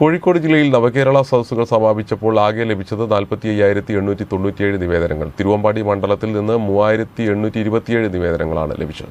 കോഴിക്കോട് ജില്ലയിൽ നവകേരള സദസ്സുകൾ സമാപിച്ചപ്പോൾ ആകെ ലഭിച്ചത് നാൽപ്പത്തി അയ്യായിരത്തി എണ്ണൂറ്റി തൊണ്ണൂറ്റിയേഴ് നിവേദനങ്ങൾ. തിരുവമ്പാടി മണ്ഡലത്തിൽ നിന്ന് മൂവായിരത്തി എണ്ണൂറ്റി ഇരുപത്തിയേഴ് നിവേദനങ്ങളാണ് ലഭിച്ചത്.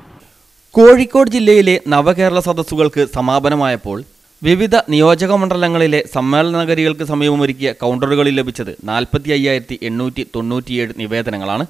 കോഴിക്കോട് ജില്ലയിലെ നവകേരള സദസ്സുകൾക്ക് സമാപനമായപ്പോൾ വിവിധ നിയോജക മണ്ഡലങ്ങളിലെ സമ്മേളന നഗരികൾക്ക് സമീപമൊരുക്കിയ കൗണ്ടറുകളിൽ ലഭിച്ചത് നാൽപ്പത്തി അയ്യായിരത്തി എണ്ണൂറ്റി തൊണ്ണൂറ്റിയേഴ് നിവേദനങ്ങളാണ്.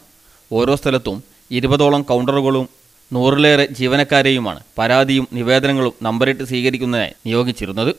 ഓരോ സ്ഥലത്തും ഇരുപതോളം കൗണ്ടറുകളും നൂറിലേറെ ജീവനക്കാരെയുമാണ് പരാതിയും നിവേദനങ്ങളും നമ്പറിട്ട് സ്വീകരിക്കുന്നതിനായി നിയോഗിച്ചിരുന്നത്.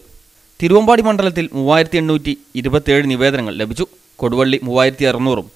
തിരുവമ്പാടി മണ്ഡലത്തിൽ മൂവായിരത്തി എണ്ണൂറ്റി ഇരുപത്തിയേഴ് നിവേദനങ്ങൾ ലഭിച്ചു. കൊടുവള്ളി മൂവായിരത്തി അറുന്നൂറും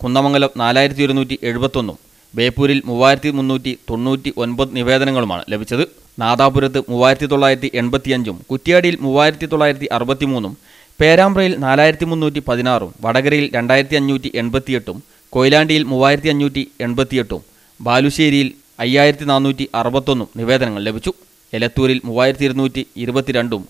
കുന്നമംഗലം നാലായിരത്തി ഒരുന്നൂറ്റി എഴുപത്തൊന്നും ബേപ്പൂരിൽ മൂവായിരത്തി മുന്നൂറ്റി തൊണ്ണൂറ്റി ഒൻപത് നിവേദനങ്ങളുമാണ് ലഭിച്ചത്. നാദാപുരത്ത് മൂവായിരത്തി തൊള്ളായിരത്തി എൺപത്തിയഞ്ചും കുറ്റ്യാടിയിൽ മൂവായിരത്തി തൊള്ളായിരത്തി അറുപത്തി മൂന്നും പേരാമ്പ്രയിൽ നാലായിരത്തി മുന്നൂറ്റി പതിനാറും വടകരയിൽ രണ്ടായിരത്തി അഞ്ഞൂറ്റി എൺപത്തിയെട്ടും കൊയിലാണ്ടിയിൽ മൂവായിരത്തി അഞ്ഞൂറ്റി എൺപത്തിയെട്ടും ബാലുശ്ശേരിയിൽ അയ്യായിരത്തി നാനൂറ്റി അറുപത്തൊന്നും നിവേദനങ്ങൾ ലഭിച്ചു. എലത്തൂരിൽ മൂവായിരത്തി ഇരുന്നൂറ്റി ഇരുപത്തിരണ്ടും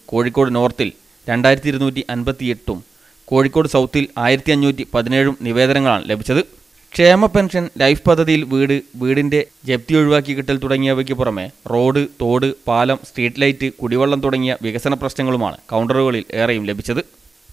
കോഴിക്കോട് നോർത്തിൽ രണ്ടായിരത്തി ഇരുന്നൂറ്റി അൻപത്തിയെട്ടും കോഴിക്കോട് സൗത്തിൽ ആയിരത്തി അഞ്ഞൂറ്റി പതിനേഴും നിവേദനങ്ങളാണ് ലഭിച്ചത്. ക്ഷേമ പെൻഷൻ ലൈഫ് പദ്ധതിയിൽ വീട് വീടിന്റെ ജപ്തി ഒഴിവാക്കി കിട്ടൽ തുടങ്ങിയവയ്ക്ക് പുറമെ റോഡ് തോട് പാലം സ്ട്രീറ്റ് ലൈറ്റ് കുടിവെള്ളം തുടങ്ങിയ വികസന പ്രശ്നങ്ങളുമാണ് കൗണ്ടറുകളിൽ ഏറെയും ലഭിച്ചത്.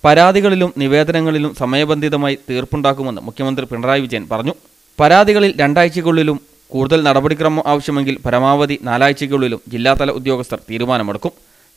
പരാതികളിലും നിവേദനങ്ങളിലും സമയബന്ധിതമായി തീർപ്പുണ്ടാക്കുമെന്ന് മുഖ്യമന്ത്രി പിണറായി വിജയൻ പറഞ്ഞു. പരാതികളിൽ രണ്ടാഴ്ചയ്ക്കുള്ളിലും കൂടുതൽ നടപടിക്രമം ആവശ്യമെങ്കിൽ പരമാവധി നാലാഴ്ചയ്ക്കുള്ളിലും ജില്ലാതല ഉദ്യോഗസ്ഥർ തീരുമാനമെടുക്കും.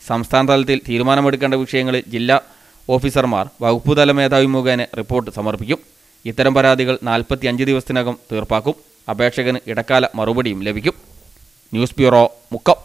സംസ്ഥാന തലത്തിൽ തീരുമാനമെടുക്കേണ്ട വിഷയങ്ങളിൽ ജില്ലാ ഓഫീസർമാർ വകുപ്പുതല മേധാവി മുഖേന റിപ്പോർട്ട് സമർപ്പിക്കും. ഇത്തരം പരാതികൾ നാൽപ്പത്തി അഞ്ച് ദിവസത്തിനകം തീർപ്പാക്കും. അപേക്ഷകന് ഇടക്കാല മറുപടിയും ലഭിക്കും. News bureau Mukkam.